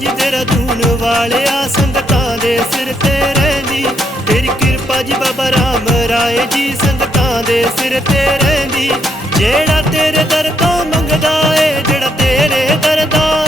ਦੂਨ ਵਾਲਿਆ ਸੰਗਤਾਂ ਦੇ ਸਿਰ ਤੇ ਰਹਿੰਦੀ। ਤੇਰੀ ਕਿਰਪਾ ਜੀ, ਬਾਬਾ ਰਾਮ ਰਾਏ ਜੀ, ਸੰਗਤਾਂ ਦੇ ਸਿਰ ਤੇ ਰਹਿੰਦੀ। ਜਿਹੜਾ ਤੇਰੇ ਦਰ ਤੋਂ ਮੰਗਦਾ ਏ, ਜਿਹੜਾ ਤੇਰੇ ਦਰ ਦਾ।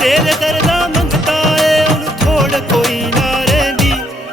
ਤੇਰੇ ਦਰ ਦਾ ਮੰਗਦਾ ਏ, ਉਹਨੂੰ ਥੋੜ ਕੋਈ ਨਾ ਰਹਿੰਦੀ।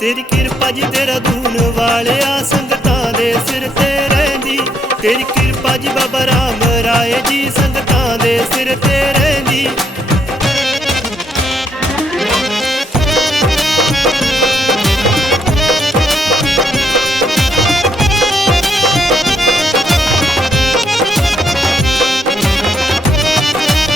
ਤੇਰੀ ਕਿਰਪਾ ਜੀ, ਤੇਰਾ ਦੂਨ ਵਾਲਿਆ ਸੰਗਤਾਂ ਦੇ ਸਿਰ ਤੇ ਰਹਿੰਦੀ। ਤੇਰੀ ਕਿਰਪਾ ਜੀ, ਬਾਬਾ ਰਾਮ ਰਾਏ ਜੀ, ਸੰਗਤਾਂ ਦੇ ਸਿਰ ਤੇ ਰਹਿੰਦੀ।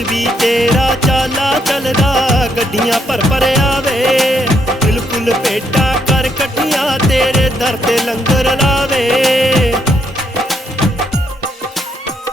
ਜਦ ਵੀ ਤੇਰਾ ਚਾਲਾ ਚੱਲਦਾ, ਗੱਡੀਆਂ ਭਰ ਭਰ ਆਵੇ। ਬਿਲਕੁਲ ਭੇਟਾ ਕਰ ਕਟੀਆਂ ਤੇਰੇ ਦਰ ਤੇ ਲੰਗਰ ਲਾਵੇ।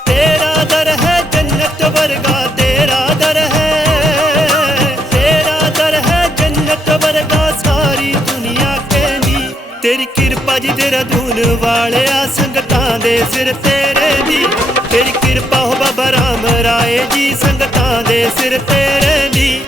ਤੇਰਾ ਦਰ ਹੈ ਜੰਨਤ ਵਰਗਾ, ਤੇਰਾ ਦਰ ਹੈ। ਤੇਰਾ ਦਰ ਹੈ ਜੰਨਤ ਵਰਗਾ, ਸਾਰੀ ਦੁਨੀਆ ਕਹਿੰਦੀ, ਤੇਰੀ ਕਿਰਪਾ ਜੀ ਤੇਰਾ ਦੂਨ ਵਾਲਿਆ ਸੰਗਤਾਂ ਦੇ ਸਿਰ ਤੇਰੇ ਦੀ। ਤੇਰੀ ਕਿਰਪਾ ਹੋ ਬਾਬਾ ਰਾਮ ਰਾਏ ਜੀ, ਸੰਗਤਾਂ ਦੇ ਸਿਰ ਤੇਰੇ ਦੀ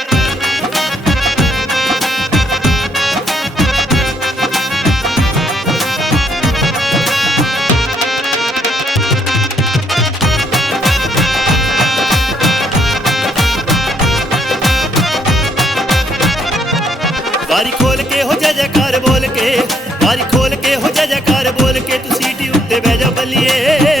ਵਾਰੀ ਖੋਲ ਕੇ ਹੋ ਜਾ ਜੈਕਾਰ ਬੋਲ ਕੇ, ਵਾਰੀ ਖੋਲ ਕੇ ਹੋ ਜਾ ਜੈਕਾਰ ਬੋਲ ਕੇ, ਤੂੰ ਸੀਟੀ ਉੱਤੇ ਬਹਿ ਜਾ ਬੱਲੀਏ।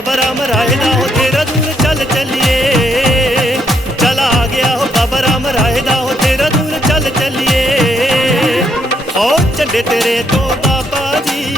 ਬਾਬਾ ਰਾਮ ਰਾਏ ਦਾ ਹੋ ਤੇਰਾ ਦੂਰ ਚੱਲ ਚੱਲੀਏ। ਚੱਲ ਗਿਆ ਹੋ ਬਾਬਾ ਰਾਮ ਰਾਏ ਦਾ ਹੋ ਤੇਰਾ ਦੂਰ ਚੱਲ ਚੱਲੀਏ। ਹੋ ਝੰਡੇ ਤੇਰੇ ਤੋਂ ਬਾਬਾ ਜੀ,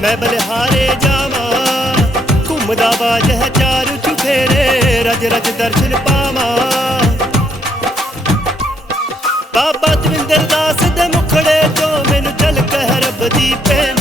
ਮੈਂ ਬਲਿਹਾਰੇ ਜਾਵਾਂ। ਘੁੰਮਦਾ ਬਾਜ ਹੈ ਚਾਰ ਚੁਫੇਰੇ, ਰਜ ਰਜ ਦਰਸ਼ਨ ਪਾਵਾਂ। ਬਾਬਾ ਦਵਿੰਦਰ ਦਾਸ ਦੇ ਮੁਖੜੇ ਚੋਂ ਮੈਨੂੰ ਚਲ ਕਹਿ ਰੱਬ ਦੀ ਪੈ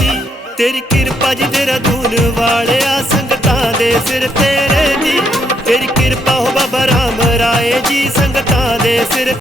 ਤੇਰੀ ਕਿਰਪਾ ਜੀ ਤੇਰਾ ਦੂਨ ਵਾਲਿਆ ਸੰਗਤਾਂ ਦੇ ਸਿਰ ਤੇਰੇ ਜੀ ਤੇਰੀ ਕਿਰਪਾ ਹੋ ਬਾਬਾ ਰਾਮ ਰਾਏ ਜੀ ਸੰਗਤਾਂ ਦੇ ਸਿਰ